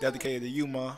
Dedicated to you, ma.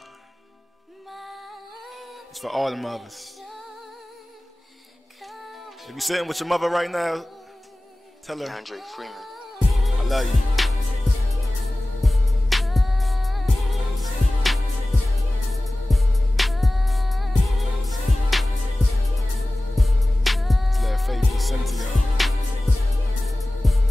It's for all the mothers. If you sitting with your mother right now, tell her Andre Freeman. I love you.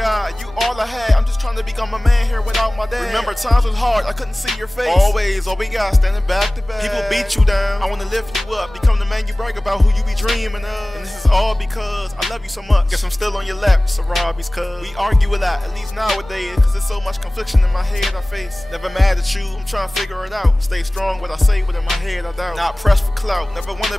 Got, you all I had. I'm just trying to become a man here without my dad. Remember, times was hard, I couldn't see your face. Always, all we got, standing back to back. People beat you down. I wanna lift you up, become the man you brag about, who you be dreaming of. And this is all because I love you so much. Guess I'm still on your lap, so Robbie's cuz. We argue a lot, at least nowadays, cause there's so much confliction in my head I face. Never mad at you, I'm trying to figure it out. Stay strong, what I say, within my head I doubt. Not pressed for clout, never wanna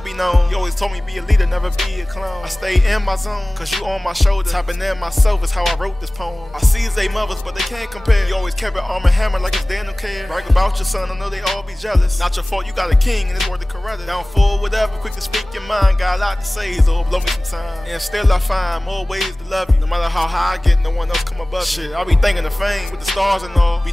be known. You always told me be a leader, never be a clone. I stay in my zone, cause you on my shoulder. Tapping in myself is how I wrote this poem. I see they mothers, but they can't compare. You always carry arm and hammer like it's Daniel Care. Brag about your son, I know they all be jealous. Not your fault, you got a king and it's worth the credit. Down full, whatever, quick to speak your mind. Got a lot to say, so blow me some time. And still I find more ways to love you. No matter how high I get, no one else come above Shit, I be thinking the fame with the stars and all. Be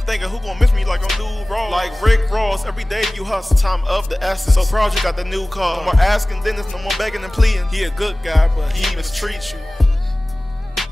thinking who gon' miss me like I'm Lou Raw. Like Rick Ross, every day you hustle, time of the essence. So proud you got the new car. No more asking Dennis, no more begging and pleading. He a good guy, but he mistreats you.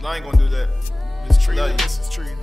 I ain't gonna do that. Mistreated, Love you. mistreated.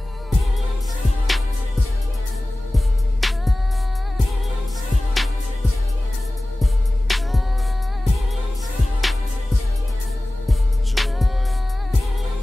Joy.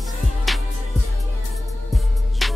Joy. Joy.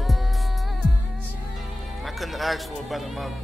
I couldn't ask for a better mother,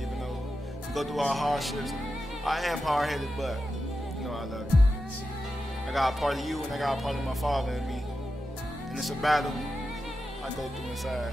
even though we go through our hardships. I am hard headed, but you know I love you. I got a part of you and I got a part of my father in me. And it's a battle I go through inside.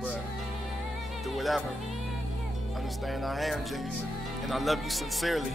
But through whatever, understand I am genuine. And I love you sincerely.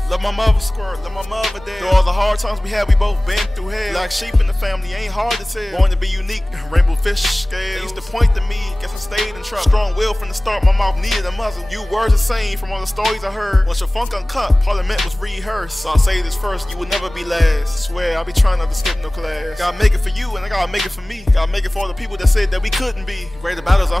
Love my mother squirt, love my mother dead. Through all the hard times we had, we both been through hell. Like sheep in the family, ain't hard to tell. Born to be unique, rainbow fish scales. They used to point to me, guess I stayed in trouble. Strong will from the start, my mouth needed a muzzle. You words the same from all the stories I heard. Once your funk uncut, parliament was rehearsed. So I'll say this first, you will never be last. Swear, I'll be trying not to skip no class. Gotta make it for you, and I gotta make it for me. Gotta make it for all the people that said that we couldn't be. Greater battles I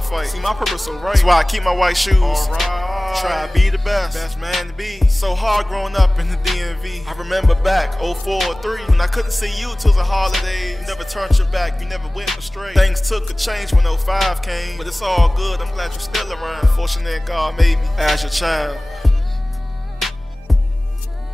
fight. See, my purpose so right. That's why I keep my white shoes. Alright. Try to be the best. Best man to be. So hard growing up in the DMV. I remember back 04 03 when I couldn't see you till the holidays. You never turned your back, you never went astray. Things took a change when 05 came. But it's all good, I'm glad you're still around. Fortunate God made me as your child.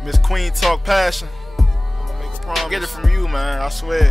Miss Queen talk passion. I'm gonna make a promise. Get it from you, man. I swear.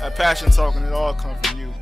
That passion talking, it all come from you.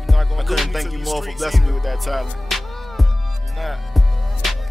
You're not gonna I couldn't thank you more for blessing me with that talent. You're not.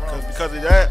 Cause because of that,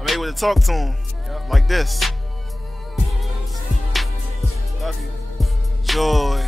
I'm able to talk to him like this. Love you. Joy.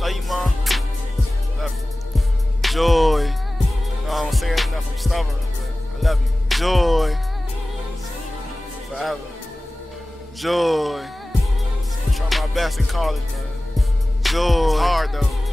Love you, mom. Love you. Joy. No, I don't say it enough. I'm stubborn, but I love you. Joy. Forever. Joy. I try my best in college, man. Joy. It's hard though.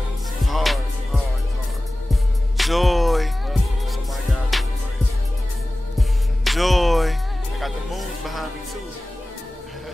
Moons behind me too.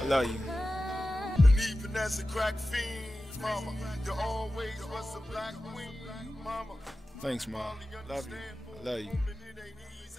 I love you. Believing as a crack fiend, mama. You always was a black queen, mama. Thanks, mom. Love you. I love you. It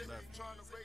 ain't